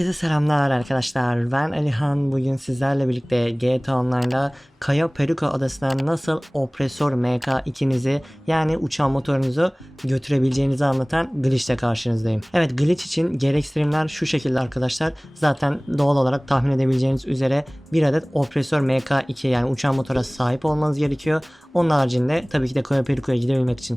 Herkese selamlar arkadaşlar. Ben Alihan. Bugün sizlerle birlikte GTA Online'da Kaya Peruka adasından nasıl opresör MK2'nizi yani uçağın motorunuzu götürebileceğinizi anlatan Glitch ile karşınızdayım. Evet Glitch için gereksinimler şu şekilde arkadaşlar. Zaten doğal olarak tahmin edebileceğiniz üzere bir adet opresör MK2 yani uçağın motora sahip olmanız gerekiyor. Onun haricinde tabii ki de Kaya Peruka'ya gidebilmek için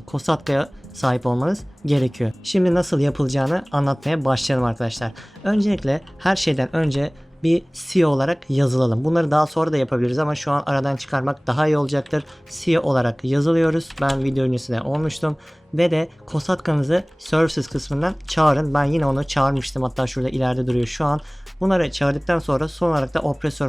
Kosatka'ya sahip olmanız gerekiyor. Şimdi nasıl yapılacağını anlatmaya başlayalım arkadaşlar. Öncelikle her şeyden önce bir CEO olarak yazılalım. Bunları daha sonra da yapabiliriz ama şu an aradan çıkarmak daha iyi olacaktır. CEO olarak yazılıyoruz. Ben video öncesinde olmuştum. Ve de Kosatkanızı Services kısmından çağırın. Ben yine onu çağırmıştım. Hatta şurada ileride duruyor şu an. Bunları çağırdıktan sonra son olarak da Opresör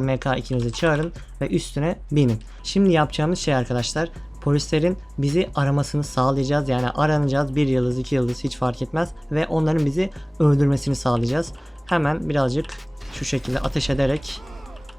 MK2'nizi çağırın ve üstüne binin. Şimdi yapacağımız şey arkadaşlar polislerin bizi aramasını sağlayacağız. Yani aranacağız. Bir yıldız, iki yıldız hiç fark etmez. Ve onların bizi öldürmesini sağlayacağız. Hemen birazcık şu şekilde ateş ederek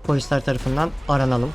polisler tarafından aranalım.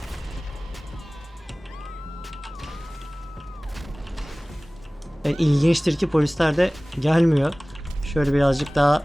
Evet, ilginçtir ki polisler de gelmiyor. Şöyle birazcık daha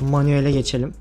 manuele geçelim.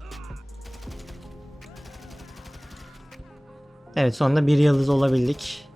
Evet sonunda bir yıldız olabildik.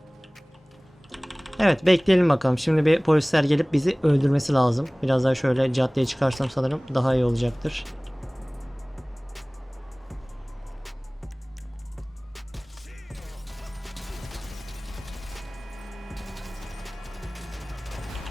Evet bekleyelim bakalım. Şimdi bir polisler gelip bizi öldürmesi lazım. Biraz daha şöyle caddeye çıkarsam sanırım daha iyi olacaktır.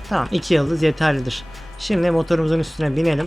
Tamam iki yıldız yeterlidir. Şimdi motorumuzun üstüne binelim.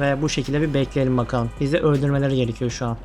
Ve bu şekilde bir bekleyelim bakalım. Bizi öldürmeleri gerekiyor şu an.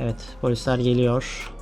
Evet polisler geliyor.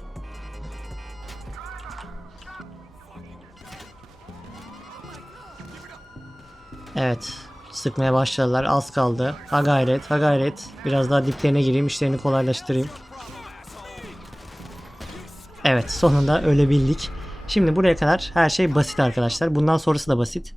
Evet sıkmaya başladılar az kaldı. Ha gayret ha gayret. Biraz daha diplerine gireyim işlerini kolaylaştırayım. Evet sonunda ölebildik. Şimdi buraya kadar her şey basit arkadaşlar. Bundan sonrası da basit.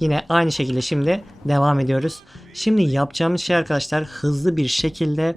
Yine aynı şekilde şimdi devam ediyoruz. Şimdi yapacağımız şey arkadaşlar hızlı bir şekilde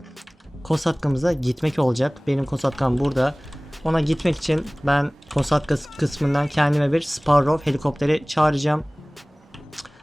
Kosatkamıza gitmek olacak. Benim Kosatkam burada. Ona gitmek için ben Kosatka kısmından kendime bir Sparrow helikopteri çağıracağım.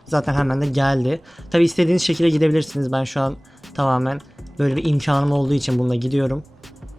Zaten hemen de geldi. Tabi istediğiniz şekilde gidebilirsiniz. Ben şu an tamamen böyle bir imkanım olduğu için bununla gidiyorum.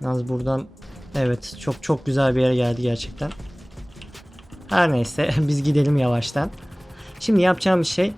Yalnız buradan evet çok çok güzel bir yere geldi gerçekten. Her neyse biz gidelim yavaştan. Şimdi yapacağım şey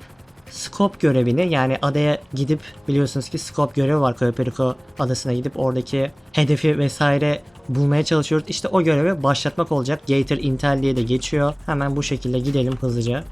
scope görevini yani adaya gidip biliyorsunuz ki scope görevi var Koyoperico adasına gidip oradaki hedefi vesaire bulmaya çalışıyoruz. İşte o görevi başlatmak olacak. Gator Intel diye de geçiyor. Hemen bu şekilde gidelim hızlıca.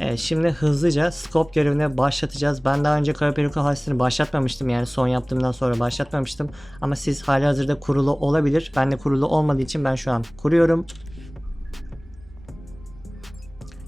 Evet şimdi hızlıca scope görevine başlatacağız. Ben daha önce Kara Peruka Hadisi'ni başlatmamıştım. Yani son yaptığımdan sonra başlatmamıştım. Ama siz hali hazırda kurulu olabilir. Ben de kurulu olmadığı için ben şu an kuruyorum.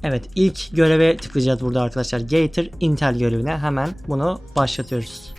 Evet ilk göreve tıklayacağız burada arkadaşlar. Gator Intel görevine hemen bunu başlatıyoruz.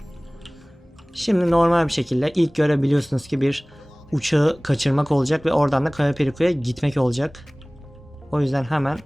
Şimdi normal bir şekilde ilk görev biliyorsunuz ki bir uçağı kaçırmak olacak ve oradan da Kaya Periko'ya gitmek olacak. O yüzden hemen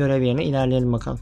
görev yerine ilerleyelim bakalım.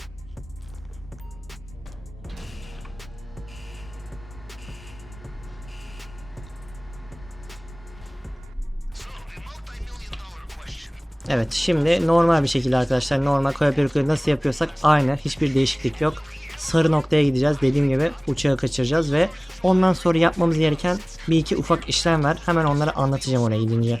Evet şimdi normal bir şekilde arkadaşlar normal Koyaperiko'yu nasıl yapıyorsak aynı hiçbir değişiklik yok. Sarı noktaya gideceğiz dediğim gibi uçağı kaçıracağız ve ondan sonra yapmamız gereken bir iki ufak işlem var. Hemen onları anlatacağım oraya gidince.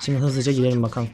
Şimdi hızlıca gidelim bakalım.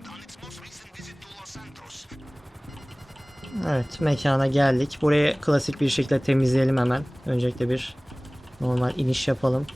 Evet mekana geldik. Burayı klasik bir şekilde temizleyelim hemen. Öncelikle bir normal iniş yapalım.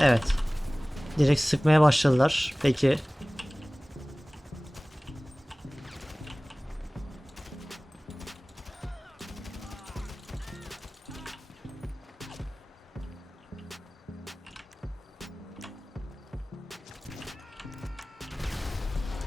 Evet. Direkt sıkmaya başladılar. Peki.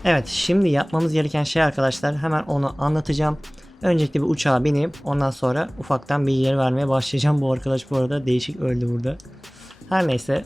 Evet şimdi yapmamız gereken şey arkadaşlar hemen onu anlatacağım. Öncelikle bir uçağa bineyim ondan sonra ufaktan bilgileri vermeye başlayacağım. Bu arkadaş bu arada değişik öldü burada. Her neyse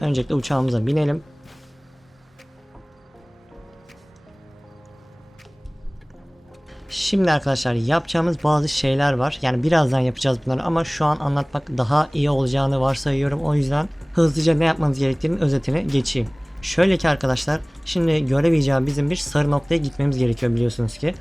öncelikle uçağımıza binelim. Şimdi arkadaşlar yapacağımız bazı şeyler var. Yani birazdan yapacağız bunları ama şu an anlatmak daha iyi olacağını varsayıyorum. O yüzden hızlıca ne yapmanız gerektiğinin özetini geçeyim. Şöyle ki arkadaşlar şimdi görev icabı bizim bir sarı noktaya gitmemiz gerekiyor biliyorsunuz ki.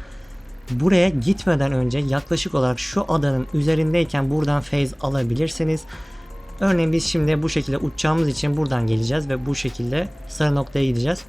Buraya gitmeden önce yaklaşık olarak şu adanın üzerindeyken buradan phase alabilirsiniz. Örneğin biz şimdi bu şekilde uçacağımız için buradan geleceğiz ve bu şekilde sarı noktaya gideceğiz.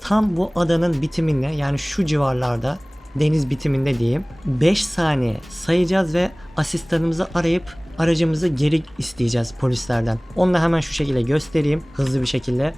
Tam bu adanın bitiminde yani şu civarlarda deniz bitiminde diyeyim 5 saniye sayacağız ve asistanımızı arayıp aracımızı geri isteyeceğiz polislerden. Onu da hemen şu şekilde göstereyim hızlı bir şekilde.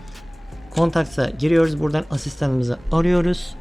Kontaksa giriyoruz buradan asistanımızı arıyoruz.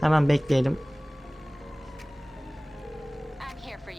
Hemen bekleyelim.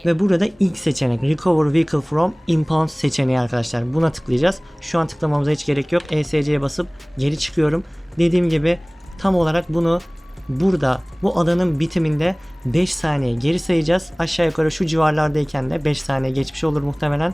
Ve burada ilk seçenek Recover Vehicle from Impound seçeneği arkadaşlar. Buna tıklayacağız. Şu an tıklamamıza hiç gerek yok. ESC'ye basıp geri çıkıyorum. Dediğim gibi tam olarak bunu burada bu adanın bitiminde 5 saniye geri sayacağız. Aşağı yukarı şu civarlardayken de 5 saniye geçmiş olur muhtemelen.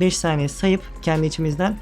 5 saniye sayıp kendi içimizden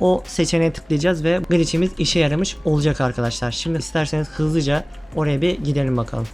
o seçeneğe tıklayacağız ve glitch'imiz işe yaramış olacak arkadaşlar. Şimdi isterseniz hızlıca oraya bir gidelim bakalım.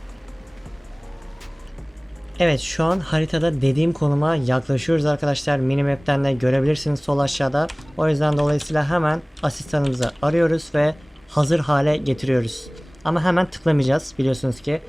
Evet şu an haritada dediğim konuma yaklaşıyoruz arkadaşlar. Minimap'ten de görebilirsiniz sol aşağıda. O yüzden dolayısıyla hemen asistanımızı arıyoruz ve hazır hale getiriyoruz. Ama hemen tıklamayacağız biliyorsunuz ki.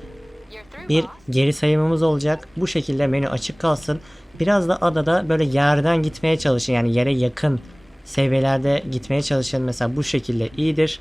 Bir geri sayımımız olacak. Bu şekilde menü açık kalsın. Biraz da adada böyle yerden gitmeye çalışın. Yani yere yakın seviyelerde gitmeye çalışın. Mesela bu şekilde iyidir.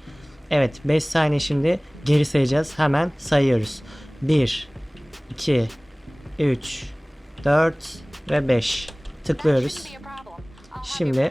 Evet 5 saniye şimdi geri sayacağız. Hemen sayıyoruz. 1 2 3 4 ve 5 tıklıyoruz. Şimdi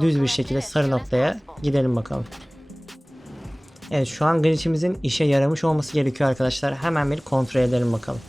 düz bir şekilde sarı noktaya gidelim bakalım. Evet şu an glitch'imizin işe yaramış olması gerekiyor arkadaşlar. Hemen bir kontrol edelim bakalım.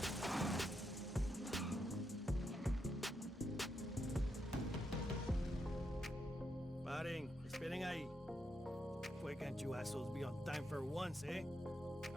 Why can't you assholes be on time for once, eh?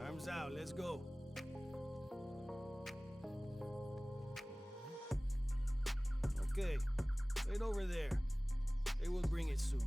Arms out, let's go. Okay, wait over there. They will bring it soon.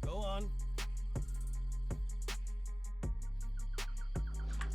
Go on.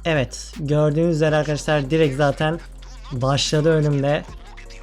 Evet gördüğünüz üzere arkadaşlar direkt zaten başladı önümde.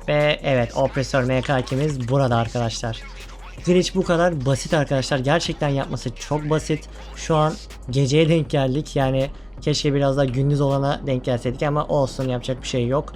Ve evet opresör MK2'miz burada arkadaşlar. Glitch bu kadar basit arkadaşlar. Gerçekten yapması çok basit. Şu an geceye denk geldik. Yani keşke biraz daha gündüz olana denk gelseydik ama olsun yapacak bir şey yok.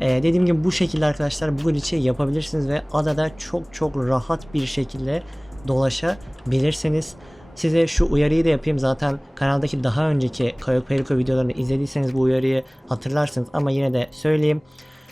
Ee, dediğim gibi bu şekilde arkadaşlar bu glitch'i yapabilirsiniz ve adada çok çok rahat bir şekilde dolaşabilirsiniz. Size şu uyarıyı da yapayım. Zaten kanaldaki daha önceki Kayo Perico videolarını izlediyseniz bu uyarıyı hatırlarsınız ama yine de söyleyeyim.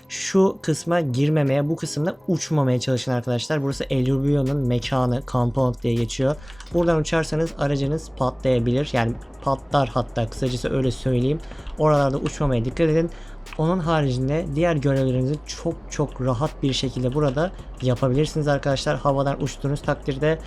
Şu kısma girmemeye, bu kısımda uçmamaya çalışın arkadaşlar. Burası El mekanı, compound diye geçiyor. Buradan uçarsanız aracınız patlayabilir. Yani patlar hatta kısacası öyle söyleyeyim. Oralarda uçmamaya dikkat edin. Onun haricinde diğer görevlerinizi çok çok rahat bir şekilde burada yapabilirsiniz arkadaşlar. Havadan uçtuğunuz takdirde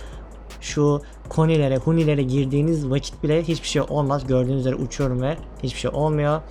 şu konilere, hunilere girdiğiniz vakit bile hiçbir şey olmaz. Gördüğünüz üzere uçuyorum ve hiçbir şey olmuyor.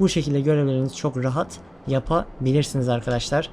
Bu şekilde görevlerinizi çok rahat yapabilirsiniz arkadaşlar.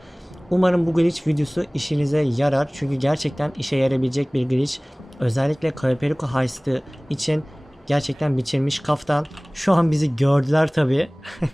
Umarım bu glitch videosu işinize yarar. Çünkü gerçekten işe yarayabilecek bir glitch. Özellikle Kayaperico Heist'ı için gerçekten biçilmiş kaftan. Şu an bizi gördüler tabi.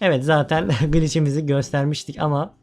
evet zaten glitch'imizi göstermiştik ama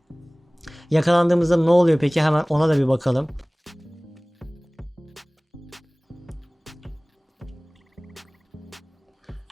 Yakalandığımızda ne oluyor peki? Hemen ona da bir bakalım.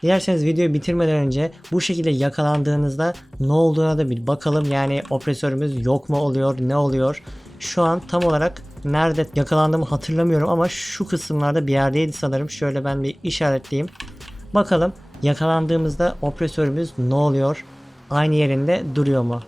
Dilerseniz videoyu bitirmeden önce bu şekilde yakalandığınızda ne olduğuna da bir bakalım. Yani opresörümüz yok mu oluyor, ne oluyor? Şu an tam olarak nerede yakalandığımı hatırlamıyorum ama şu kısımlarda bir yerdeydi sanırım. Şöyle ben bir işaretleyeyim. Bakalım yakalandığımızda opresörümüz ne oluyor? Aynı yerinde duruyor mu?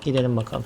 Gidelim bakalım.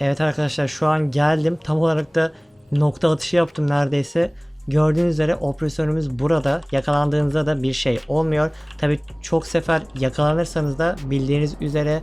Evet arkadaşlar şu an geldim. Tam olarak da nokta atışı yaptım neredeyse. Gördüğünüz üzere opresörümüz burada. Yakalandığınızda da bir şey olmuyor. Tabi çok sefer yakalanırsanız da bildiğiniz üzere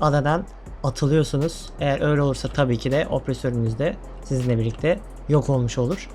adadan atılıyorsunuz. Eğer öyle olursa tabii ki de opresörünüz de sizinle birlikte yok olmuş olur.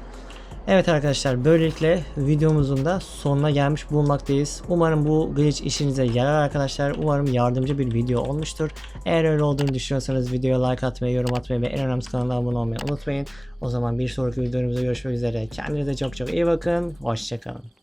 Evet arkadaşlar böylelikle videomuzun da sonuna gelmiş bulunmaktayız. Umarım bu glitch işinize yarar arkadaşlar. Umarım yardımcı bir video olmuştur. Eğer öyle olduğunu düşünüyorsanız videoya like atmayı, yorum atmayı ve en önemlisi kanala abone olmayı unutmayın. O zaman bir sonraki videomuzda görüşmek üzere. Kendinize çok çok iyi bakın. Hoşçakalın.